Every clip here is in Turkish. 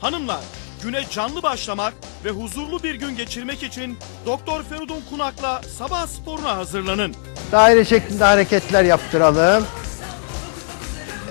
Hanımlar, güne canlı başlamak ve huzurlu bir gün geçirmek için Doktor Feridun Kunak'la sabah sporuna hazırlanın. Daire şeklinde hareketler yaptıralım.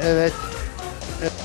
Evet.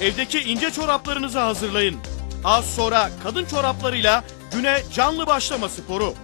Evdeki ince çoraplarınızı hazırlayın. Az sonra kadın çoraplarıyla güne canlı başlama sporu.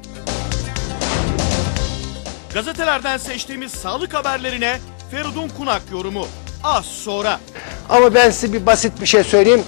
Gazetelerden seçtiğimiz sağlık haberlerine Feridun Kunak yorumu. Az sonra. Ama ben size bir basit bir şey söyleyeyim.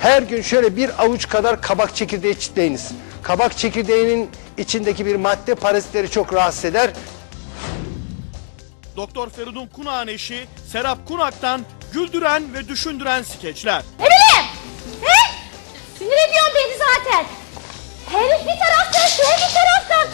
Her gün şöyle bir avuç kadar kabak çekirdeği çitleyiniz. Kabak çekirdeğinin içindeki bir madde parazitleri çok rahatsız eder. Doktor Feridun Kunak'ın eşi Serap Kunak'tan güldüren ve düşündüren skeçler. Ne bileyim? He? Sinir ediyorsun beni zaten. Herif bir taraftan, sen bir taraftan.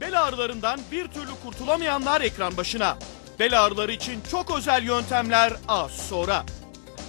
Bel ağrılarından bir türlü kurtulamayanlar ekran başına. Bel ağrıları için çok özel yöntemler az sonra.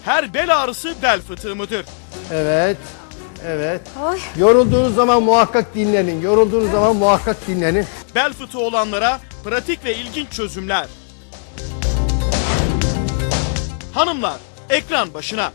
Her bel ağrısı bel fıtığı mıdır? Evet. Evet. Ay. Yorulduğunuz zaman muhakkak dinlenin. Yorulduğunuz zaman muhakkak dinlenin. Bel fıtığı olanlara pratik ve ilginç çözümler. Hanımlar, ekran başına.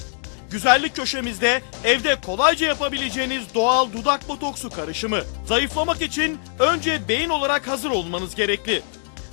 Güzellik köşemizde evde kolayca yapabileceğiniz doğal dudak botoksu karışımı. Zayıflamak için önce beyin olarak hazır olmanız gerekli.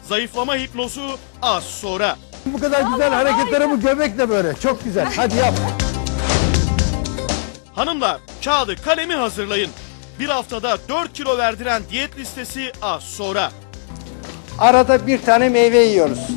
Zayıflama hipnozu az sonra. Bu kadar güzel hareketleri bu göbek de böyle. Çok güzel. Hadi yap. Hanımlar, kağıdı kalemi hazırlayın. Bir haftada 4 kilo verdiren diyet listesi az sonra. Arada bir tane meyve yiyoruz.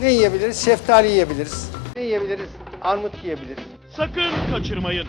Ne yiyebiliriz? Şeftali yiyebiliriz. Ne yiyebiliriz? Armut yiyebiliriz. Sakın kaçırmayın.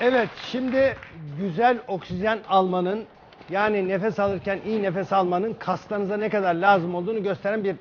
Evet, şimdi güzel oksijen almanın yani nefes alırken iyi nefes almanın kaslarınıza ne kadar lazım olduğunu gösteren bir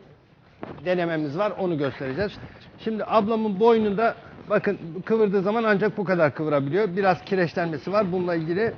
denememiz var. Onu göstereceğiz. Şimdi ablamın boynunda bakın kıvırdığı zaman ancak bu kadar kıvırabiliyor. Biraz kireçlenmesi var. Bununla ilgili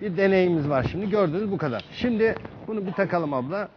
bir deneyimiz var şimdi. Gördüğünüz bu kadar. Şimdi bunu bir takalım abla.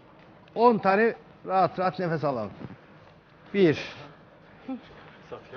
10 tane rahat rahat nefes alalım. 1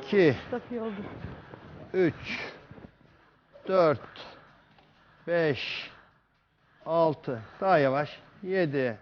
2 3 4 5 6 daha yavaş. 7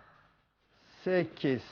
8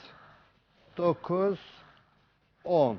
9 10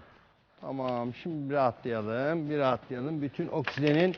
Tamam. Şimdi bir rahatlayalım bir rahatlayalım bütün oksijenin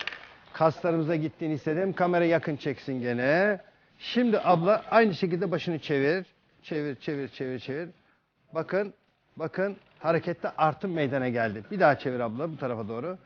kaslarımıza gittiğini hissedelim. Kamera yakın çeksin gene. Şimdi abla aynı şekilde başını çevir. Çevir çevir çevir çevir. Bakın bakın. Harekette artım meydana geldi. Bir daha çevir abla bu tarafa doğru.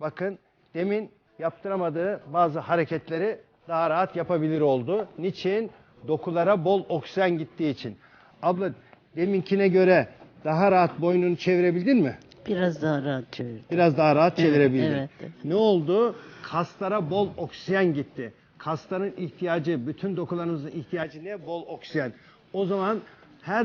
Bakın demin yaptıramadığı bazı hareketleri daha rahat yapabilir oldu. Niçin? Dokulara bol oksijen gittiği için. Abla deminkine göre daha rahat boynunu çevirebildin mi? Biraz daha rahat çevir. Biraz daha rahat çevirebildin. evet, evet. Ne oldu? Kaslara bol oksijen gitti. Kasların ihtiyacı, bütün dokularınızın ihtiyacı ne? Bol oksijen. O zaman her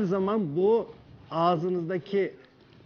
zaman bu ağzınızdaki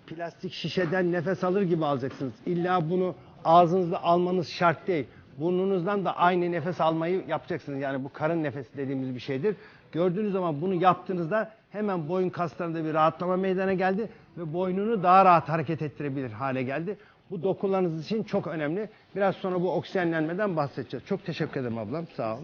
plastik şişeden nefes alır gibi alacaksınız. İlla bunu ağzınızda almanız şart değil. Burnunuzdan da aynı nefes almayı yapacaksınız. Yani bu karın nefesi dediğimiz bir şeydir. Gördüğünüz zaman bunu yaptığınızda hemen boyun kaslarında bir rahatlama meydana geldi ve boynunu daha rahat hareket ettirebilir hale geldi. Bu dokularınız için çok önemli. Biraz sonra bu oksijenlenmeden bahsedeceğiz. Çok teşekkür ederim ablam. Sağ ol.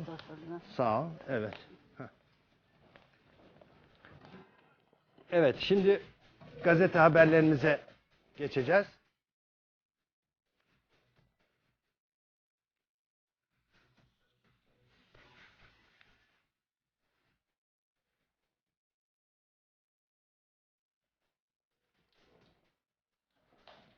Sağ ol. Evet. Heh. Evet, şimdi gazete haberlerimize geçeceğiz.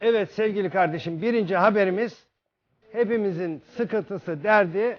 Evet sevgili kardeşim birinci haberimiz hepimizin sıkıntısı, derdi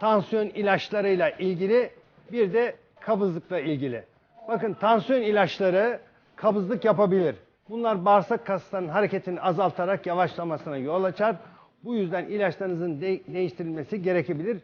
tansiyon ilaçlarıyla ilgili bir de kabızlıkla ilgili. Bakın tansiyon ilaçları kabızlık yapabilir. Bunlar bağırsak kaslarının hareketini azaltarak yavaşlamasına yol açar. Bu yüzden ilaçlarınızın de- değiştirilmesi gerekebilir.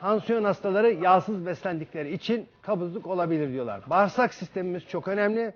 Tansiyon hastaları yağsız beslendikleri için kabızlık olabilir diyorlar. Bağırsak sistemimiz çok önemli.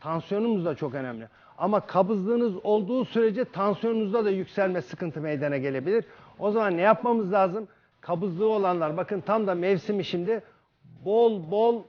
Tansiyonumuz da çok önemli. Ama kabızlığınız olduğu sürece tansiyonunuzda da yükselme sıkıntı meydana gelebilir. O zaman ne yapmamız lazım? Kabızlığı olanlar bakın tam da mevsimi şimdi bol bol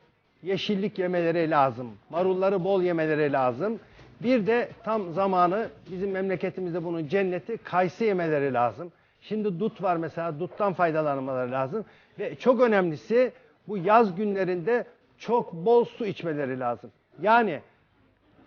yeşillik yemeleri lazım. Marulları bol yemeleri lazım. Bir de tam zamanı bizim memleketimizde bunun cenneti kayısı yemeleri lazım. Şimdi dut var mesela duttan faydalanmaları lazım. Ve çok önemlisi bu yaz günlerinde çok bol su içmeleri lazım. Yani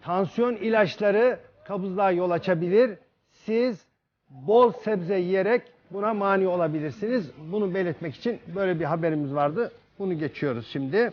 tansiyon ilaçları kabızlığa yol açabilir. Siz bol sebze yiyerek buna mani olabilirsiniz. Bunu belirtmek için böyle bir haberimiz vardı. Bunu geçiyoruz şimdi.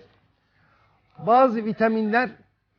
Bazı vitaminler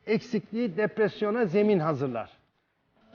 eksikliği depresyona zemin hazırlar.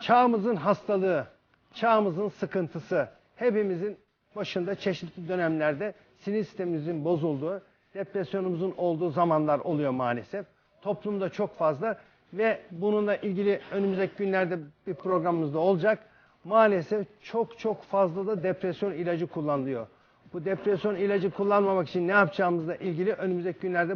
Çağımızın hastalığı, çağımızın sıkıntısı, hepimizin başında çeşitli dönemlerde sinir sistemimizin bozulduğu, depresyonumuzun olduğu zamanlar oluyor maalesef. Toplumda çok fazla ve bununla ilgili önümüzdeki günlerde bir programımızda olacak. Maalesef çok çok fazla da depresyon ilacı kullanılıyor. Bu depresyon ilacı kullanmamak için ne yapacağımızla ilgili önümüzdeki günlerde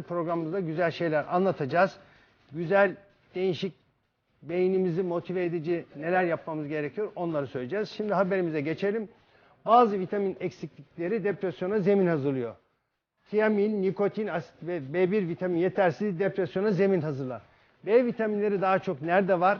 programımızda güzel şeyler anlatacağız. Güzel, değişik, beynimizi motive edici neler yapmamız gerekiyor onları söyleyeceğiz. Şimdi haberimize geçelim. Bazı vitamin eksiklikleri depresyona zemin hazırlıyor. Tiamin, nikotin, asit ve B1 vitamin yetersizliği depresyona zemin hazırlar. B vitaminleri daha çok nerede var?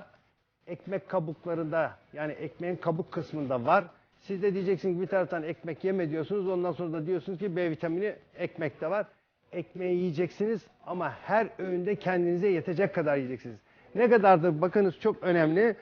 Ekmek kabuklarında yani ekmeğin kabuk kısmında var. Siz de diyeceksiniz bir taraftan ekmek yeme diyorsunuz. Ondan sonra da diyorsunuz ki B vitamini ekmekte var. Ekmeği yiyeceksiniz ama her öğünde kendinize yetecek kadar yiyeceksiniz. Ne kadardır bakınız çok önemli.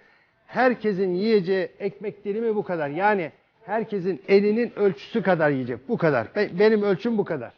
Herkesin yiyeceği ekmek dilimi bu kadar. Yani herkesin elinin ölçüsü kadar yiyecek. Bu kadar. Be- Benim ölçüm bu kadar.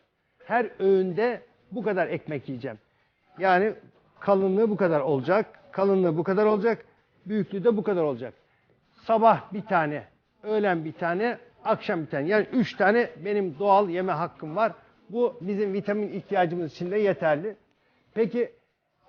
Her öğünde bu kadar ekmek yiyeceğim. Yani kalınlığı bu kadar olacak. Kalınlığı bu kadar olacak. Büyüklüğü de bu kadar olacak. Sabah bir tane, öğlen bir tane, akşam bir tane. Yani üç tane benim doğal yeme hakkım var. Bu bizim vitamin ihtiyacımız için de yeterli. Peki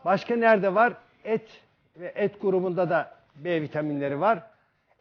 başka nerede var? Et ve et grubunda da B vitaminleri var.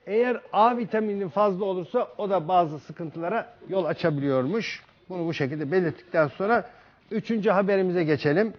Eğer A vitaminin fazla olursa o da bazı sıkıntılara yol açabiliyormuş. Bunu bu şekilde belirttikten sonra üçüncü haberimize geçelim.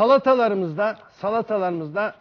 Salatalarımızda, salatalarımızda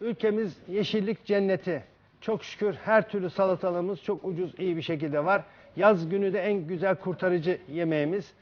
ülkemiz yeşillik cenneti. Çok şükür her türlü salatalarımız çok ucuz, iyi bir şekilde var. Yaz günü de en güzel kurtarıcı yemeğimiz.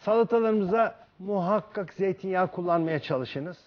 Salatalarımıza muhakkak zeytinyağı kullanmaya çalışınız.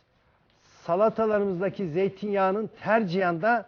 Salatalarımızdaki zeytinyağının tercihen de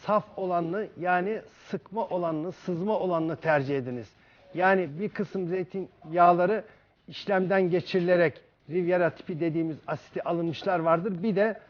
saf olanını yani sıkma olanını, sızma olanını tercih ediniz. Yani bir kısım zeytinyağları işlemden geçirilerek Riviera tipi dediğimiz asiti alınmışlar vardır. Bir de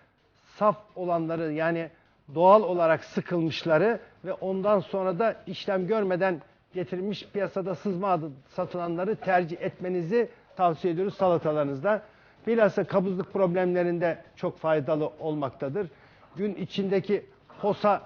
saf olanları yani doğal olarak sıkılmışları ve ondan sonra da işlem görmeden getirilmiş piyasada sızma adı satılanları tercih etmenizi tavsiye ediyoruz salatalarınızda. Bilhassa kabızlık problemlerinde çok faydalı olmaktadır. Gün içindeki posa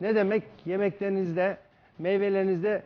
ne demek? Yemeklerinizde, meyvelerinizde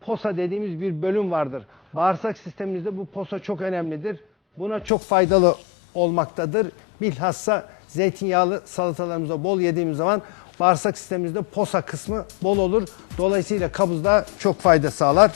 posa dediğimiz bir bölüm vardır. Bağırsak sisteminizde bu posa çok önemlidir. Buna çok faydalı olmaktadır. Bilhassa zeytinyağlı salatalarımızda bol yediğimiz zaman bağırsak sistemimizde posa kısmı bol olur. Dolayısıyla kabızda çok fayda sağlar.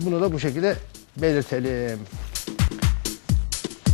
Bunu da bu şekilde belirtelim.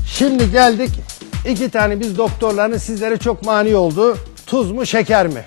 Şimdi geldik. iki tane biz doktorların sizlere çok mani oldu. Tuz mu şeker mi?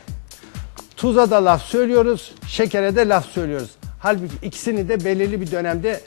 Tuza da laf söylüyoruz, şekere de laf söylüyoruz. Halbuki ikisini de belirli bir dönemde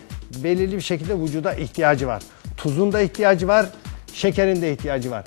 belirli bir şekilde vücuda ihtiyacı var. Tuzun da ihtiyacı var, şekerin de ihtiyacı var.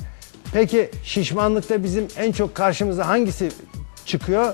Peki şişmanlıkta bizim en çok karşımıza hangisi çıkıyor?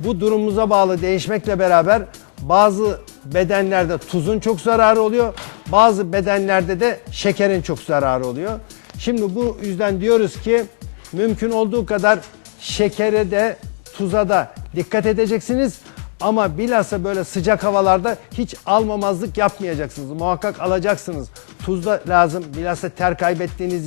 Bu durumumuza bağlı değişmekle beraber bazı bedenlerde tuzun çok zararı oluyor. Bazı bedenlerde de şekerin çok zararı oluyor. Şimdi bu yüzden diyoruz ki mümkün olduğu kadar şekere de tuza da dikkat edeceksiniz. Ama bilhassa böyle sıcak havalarda hiç almamazlık yapmayacaksınız. Muhakkak alacaksınız. Tuz da lazım. Bilhassa ter kaybettiğiniz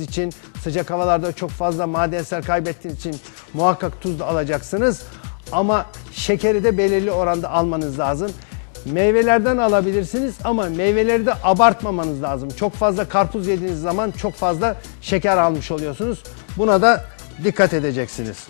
için, sıcak havalarda çok fazla madenser kaybettiğiniz için muhakkak tuz da alacaksınız. Ama şekeri de belirli oranda almanız lazım. Meyvelerden alabilirsiniz ama meyveleri de abartmamanız lazım. Çok fazla karpuz yediğiniz zaman çok fazla şeker almış oluyorsunuz. Buna da dikkat edeceksiniz.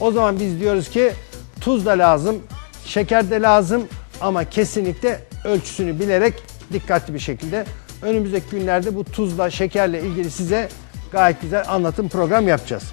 O zaman biz diyoruz ki tuz da lazım, şeker de lazım ama kesinlikle ölçüsünü bilerek dikkatli bir şekilde önümüzdeki günlerde bu tuzla, şekerle ilgili size gayet güzel anlatım program yapacağız.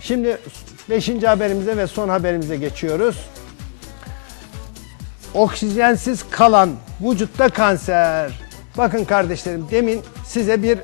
Şimdi 5. haberimize ve son haberimize geçiyoruz. Oksijensiz kalan vücutta kanser. Bakın kardeşlerim demin size bir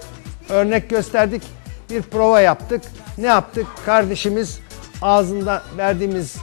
örnek gösterdik. bir prova yaptık. Ne yaptık? Kardeşimiz ağzında verdiğimiz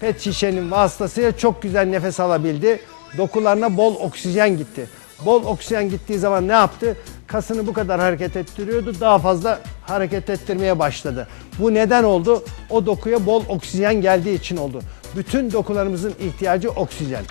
pet şişenin vasıtasıyla çok güzel nefes alabildi. Dokularına bol oksijen gitti. Bol oksijen gittiği zaman ne yaptı? Kasını bu kadar hareket ettiriyordu. Daha fazla hareket ettirmeye başladı. Bu neden oldu? O dokuya bol oksijen geldiği için oldu. Bütün dokularımızın ihtiyacı oksijen.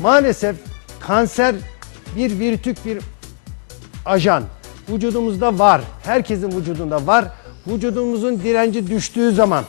Maalesef kanser bir virtük bir ajan. Vücudumuzda var. Herkesin vücudunda var. Vücudumuzun direnci düştüğü zaman,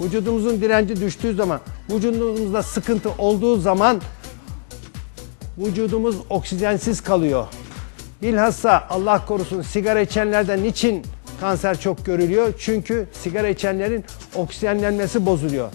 vücudumuzun direnci düştüğü zaman, vücudumuzda sıkıntı olduğu zaman vücudumuz oksijensiz kalıyor. Bilhassa Allah korusun sigara içenlerden niçin kanser çok görülüyor? Çünkü sigara içenlerin oksijenlenmesi bozuluyor.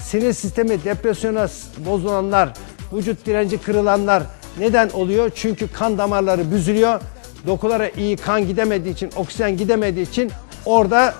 Sinir sistemi depresyona bozulanlar, vücut direnci kırılanlar neden oluyor? Çünkü kan damarları büzülüyor. Dokulara iyi kan gidemediği için, oksijen gidemediği için orada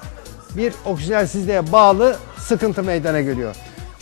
bir oksijensizliğe bağlı sıkıntı meydana geliyor.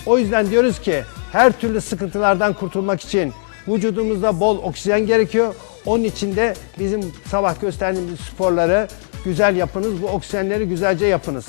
O yüzden diyoruz ki her türlü sıkıntılardan kurtulmak için vücudumuzda bol oksijen gerekiyor. Onun için de bizim sabah gösterdiğimiz sporları güzel yapınız. Bu oksijenleri güzelce yapınız.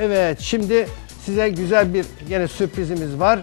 Evet şimdi size güzel bir yine sürprizimiz var.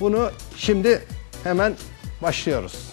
Bunu şimdi hemen başlıyoruz.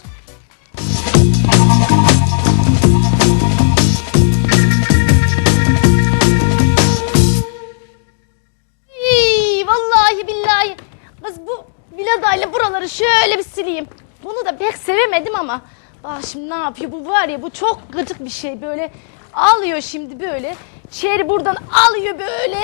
Sileyim. Bunu da pek sevemedim ama. Bak şimdi ne yapıyor bu var ya bu çok gıcık bir şey böyle. Alıyor şimdi böyle. Çeri buradan alıyor böyle.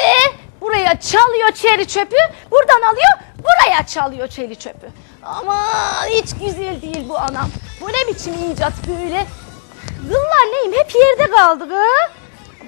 Buraya çalıyor çeri çöpü. Buradan alıyor buraya çalıyor çeri çöpü. Aman hiç güzel değil bu anam. Bu ne biçim icat böyle. Kıllar neyim hep yerde kaldı kız.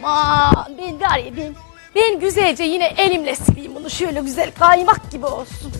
Aman ben var ya ben, ben güzelce yine elimle sileyim bunu şöyle güzel kaymak gibi olsun.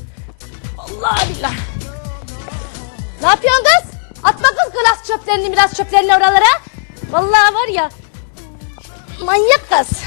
Allah billah. Ne yapıyorsun kız? Atma kız glas çöplerini biraz çöplerini oralara. Vallahi var ya manyak kız.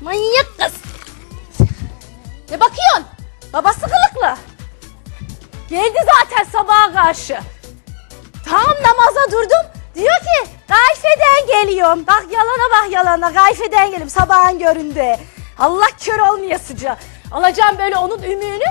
Manyak kız. Ne bakıyorsun? Babası kılıklı. Geldi zaten sabaha karşı. Tam namaza durdum. Diyor ki gayfeden geliyorum. Bak yalana bak yalana gayfeden geliyorum sabahın köründe. Allah kör olmayasıca. Alacağım böyle onun ümüğünü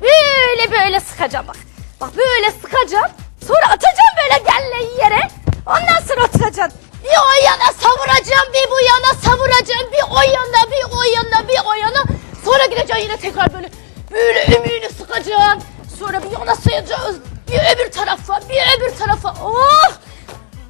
böyle böyle sıkacağım bak. Bak böyle sıkacağım. Sonra atacağım böyle gelle yere. Ondan sonra oturacaksın. Bir o yana savuracağım, bir bu yana savuracağım, bir o yana, bir o yana, bir o yana. Sonra gideceksin yine tekrar böyle böyle ümüğünü sıkacaksın. Sonra bir yana sayacağız, bir öbür tarafa, bir öbür tarafa. Oh!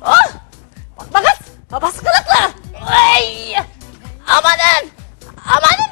Oh! Bak bak kız, babası kılıklı. Ay! Amanın! Amanın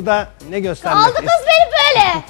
burada ne göstermek Aldı kız beni böyle!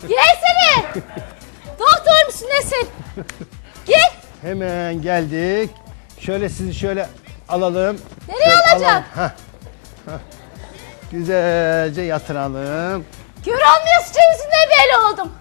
Gelsene! Doktor musun nesin? Gel! Hemen geldik. Şöyle sizi şöyle alalım. Nereye Şöyle alacağım? alalım. Hah, hah. Güzelce yatıralım. Kör olmayasıca yüzünden böyle oldum.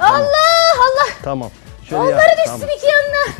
Allah Allah! Tamam. Şöyle Onları düşsün tamam, iki yanına.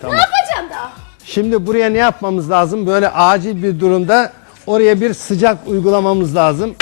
tamam. Ne yapacağım daha? Şimdi buraya ne yapmamız lazım? Böyle acil bir durumda oraya bir sıcak uygulamamız lazım.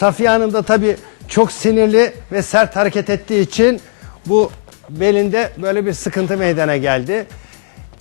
Safiye Hanım da tabii çok sinirli ve sert hareket ettiği için bu belinde böyle bir sıkıntı meydana geldi.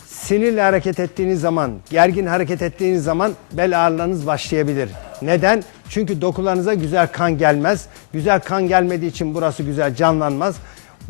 Sinirle hareket ettiğiniz zaman, gergin hareket ettiğiniz zaman bel ağrılarınız başlayabilir. Neden? Çünkü dokularınıza güzel kan gelmez. Güzel kan gelmediği için burası güzel canlanmaz.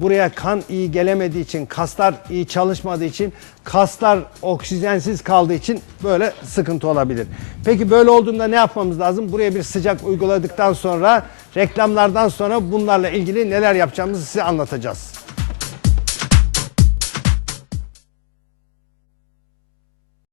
Buraya kan iyi gelemediği için, kaslar iyi çalışmadığı için, kaslar oksijensiz kaldığı için böyle sıkıntı olabilir. Peki böyle olduğunda ne yapmamız lazım? Buraya bir sıcak uyguladıktan sonra reklamlardan sonra bunlarla ilgili neler yapacağımızı size anlatacağız.